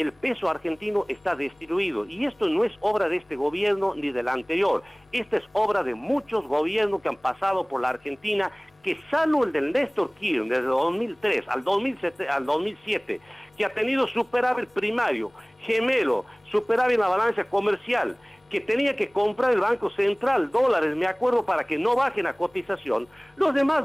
el peso argentino está destruido y esto no es obra de este gobierno ni del anterior. Esta es obra de muchos gobiernos que han pasado por la Argentina, que salvo el del Néstor Kirchner desde 2003 al 2007, al 2007 que ha tenido superávit primario, gemelo, superávit en la balanza comercial, que tenía que comprar el Banco Central dólares, me acuerdo, para que no bajen la cotización, los demás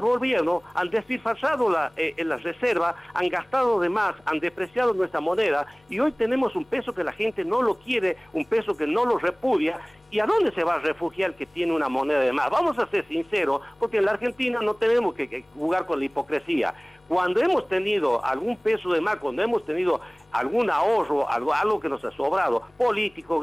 gobiernos han desfilfazado la, eh, en las reservas, han gastado de más, han depreciado nuestra moneda y hoy tenemos un peso que la gente no lo quiere, un peso que no lo repudia. ¿Y a dónde se va a refugiar el que tiene una moneda de más? Vamos a ser sinceros, porque en la Argentina no tenemos que jugar con la hipocresía. Cuando hemos tenido algún peso de más, cuando hemos tenido algún ahorro, algo, que nos ha sobrado, políticos,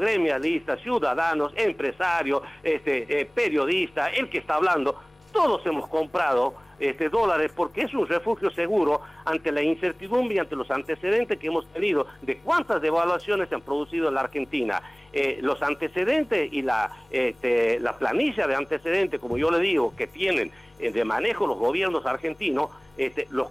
gremialistas, ciudadanos, empresarios, este, eh, periodistas, el que está hablando, todos hemos comprado este, dólares porque es un refugio seguro ante la incertidumbre y ante los antecedentes que hemos tenido de cuántas devaluaciones se han producido en la Argentina. Eh, los antecedentes y la, este, la planilla de antecedentes, como yo le digo, que tienen eh, de manejo los gobiernos argentinos, este, los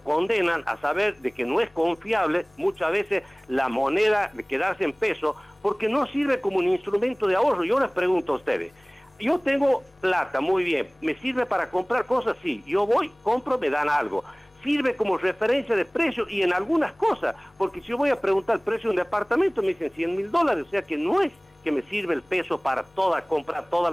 condenan a saber de que no es confiable muchas veces la moneda quedarse en peso porque no sirve como un instrumento de ahorro. Yo les pregunto a ustedes, yo tengo plata, muy bien, ¿me sirve para comprar cosas? Sí, yo voy, compro, me dan algo. Sirve como referencia de precio y en algunas cosas, porque si yo voy a preguntar el precio de un departamento me dicen 100 mil dólares, o sea que no es que me sirve el peso para toda, comprar todas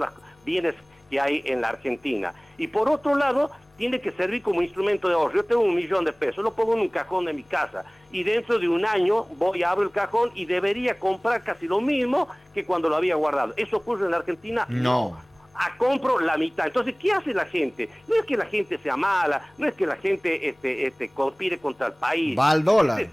las bienes que hay en la Argentina. Y por otro lado, tiene que servir como instrumento de ahorro. Yo tengo un millón de pesos, lo pongo en un cajón de mi casa y dentro de un año voy, abro el cajón y debería comprar casi lo mismo que cuando lo había guardado. ¿Eso ocurre en la Argentina? No. A compro la mitad. Entonces, ¿qué hace la gente? No es que la gente sea mala, no es que la gente este, este, conspire contra el país. Va al dólar.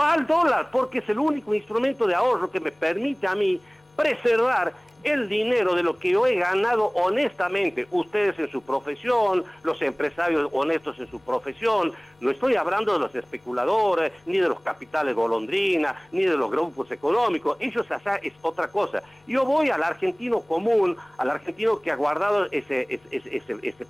Va al dólar porque es el único instrumento de ahorro que me permite a mí preservar el dinero de lo que yo he ganado honestamente, ustedes en su profesión, los empresarios honestos en su profesión, no estoy hablando de los especuladores, ni de los capitales golondrina, ni de los grupos económicos, ellos es otra cosa. Yo voy al argentino común, al argentino que ha guardado ese, ese,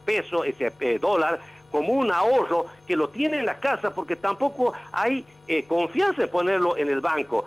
peso, ese eh, dólar, como un ahorro que lo tiene en la casa porque tampoco hay eh, confianza en ponerlo en el banco.